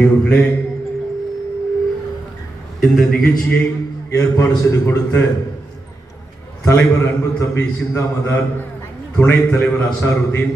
பெரியவர்களே இந்த நிகழ்ச்சியை ஏற்பாடு செய்து கொடுத்த தலைவர் அன்பு தம்பி சிந்தாமதார் துணைத் தலைவர் அசாருதீன்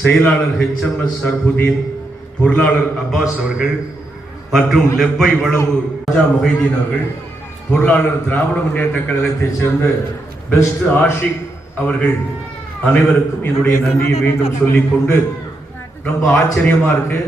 செயலாளர் ஹெச்எம்எஸ் சர்புதீன் பொருளாளர் அப்பாஸ் அவர்கள் மற்றும் லெப்பை வளவு ராஜா முகைதீன் அவர்கள் பொருளாளர் திராவிட முன்னேற்ற கழகத்தைச் சேர்ந்த பெஸ்ட் ஆஷிக் அவர்கள் அனைவருக்கும் என்னுடைய நன்றியை மீண்டும் சொல்லிக்கொண்டு ரொம்ப ஆச்சரியமாக இருக்கு.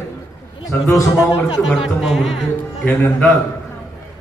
சந்தோஷமாகவும் இருக்கு வருத்தமாகவும் இருக்கு. ஏனென்றால்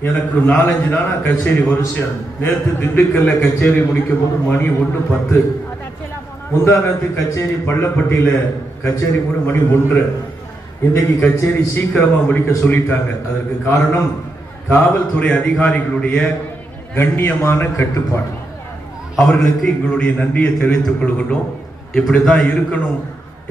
எனக்கு நாலஞ்சு நாளா கச்சேரி வரிசையாக நேற்று திண்டுக்கல்ல கச்சேரி முடிக்கும் போது மணி ஒன்று பத்து. முந்தா கச்சேரி பள்ளப்பட்டியில கச்சேரி கூட மணி ஒன்று. இன்னைக்கு கச்சேரி சீக்கிரமா முடிக்க சொல்லிட்டாங்க. அதற்கு காரணம் காவல்துறை அதிகாரிகளுடைய கண்ணியமான கட்டுப்பாடு. அவர்களுக்கு எங்களுடைய நன்றியை தெரிவித்துக் கொள்கின்றோம். இப்படி தான் இருக்கணும்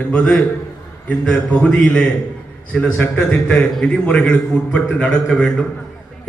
என்பது இந்த பகுதியிலே சில சட்டத்திட்ட விதிமுறைகளுக்கு உட்பட்டு நடக்க வேண்டும்.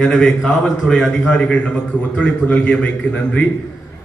எனவே காவல்துறை அதிகாரிகள் நமக்கு ஒத்துழைப்பு நல்கியமைக்கு நன்றி.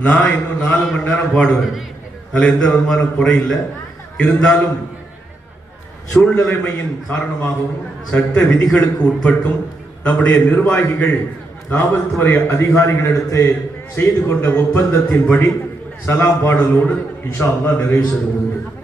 நான் இன்னும் நாலு மணி நேரம் பாடுவேன். அதில் எந்த விதமான குறை இல்லை. இருந்தாலும் சூழ்நிலைமையின் காரணமாகவும் சட்ட விதிகளுக்கு உட்பட்டும் நம்முடைய நிர்வாகிகள் காவல்துறை அதிகாரிகளிடத்தை செய்து கொண்ட ஒப்பந்தத்தின்படி சலாம் பாடலோடு இன்ஷா அல்லா நிறைவு செய்து சலாம்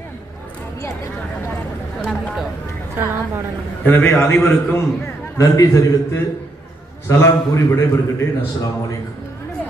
எனவே அனைவருக்கும் நன்றி தெரிவித்து சலாம் கூறி விடைபெறுகின்றேன். அஸ்ஸலாமு அலைக்கும்.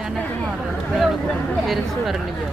எனக்கும் வரணும் பெருசு வரலையோ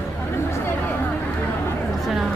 சலாம்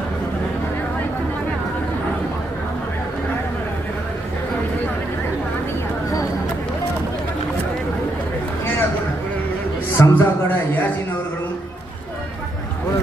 சம்சாக்கட யாசின் அவர்களும்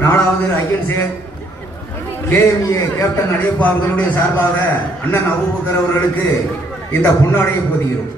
நாலாவது ஐயன் சேக் கேஎம்ஏ கேப்டன் அடியப்பா அவர்களுடைய சார்பாக அண்ணன் அபூபக்கர் அவர்களுக்கு இந்த பொன்னாடையை போதுகிறோம்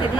கெட்டி